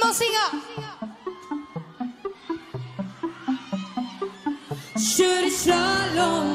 må synge! Kjøre slalåm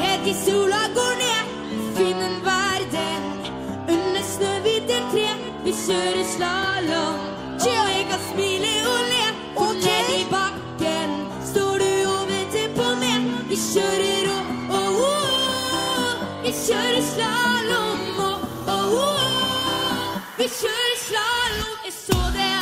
helt til sola går ned. Finn en verden under snøhvite tre. Vi kjører slalåm til jeg kan smile og le. Og ned i bakken står du og venter på meg. Vi kjører og, og, oh, og. Oh. Vi kjører slalåm. Oh, vi kjører slalåm. Jeg så det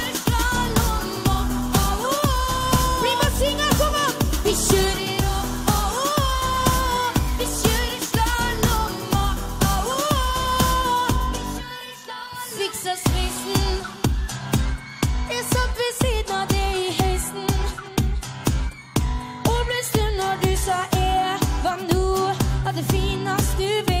det fineste du vil.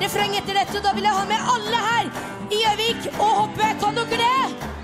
refreng etter dette. Da vil jeg ha med alle her i Gjøvik og hoppe. Kan dere det?